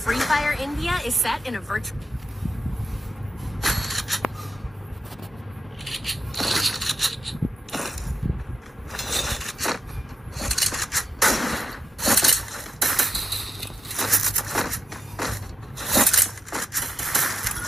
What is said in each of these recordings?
Free Fire India is set in a virtual.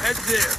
Head there.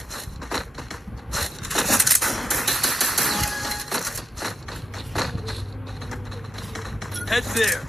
Head there.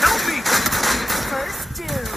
Help me! First doom.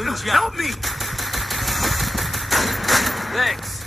Good job. Help me! Thanks.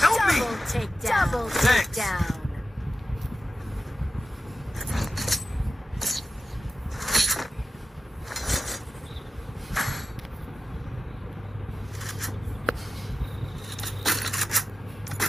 Help me! Double takedown. Double Thanks. takedown.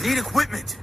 Need equipment.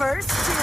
First two.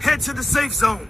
Head to the safe zone.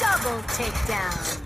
Double takedown.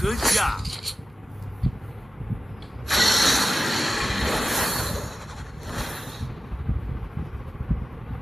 Good job.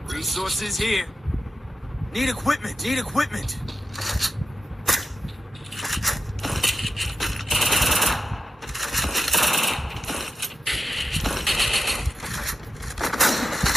Resources here. Need equipment. Need equipment.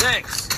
Thanks.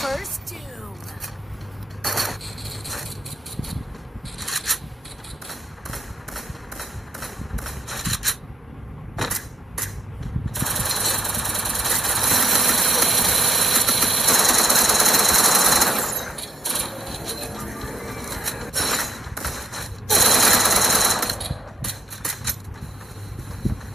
First doom.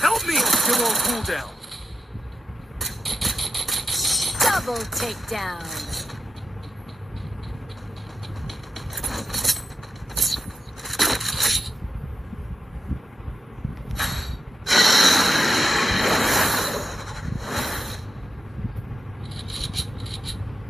Help me! You're on cooldown. Double takedown.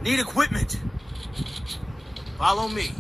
Need equipment. Follow me.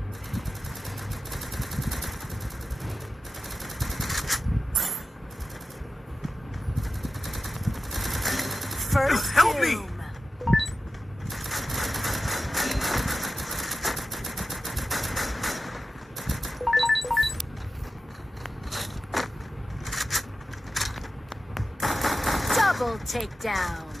Double takedown.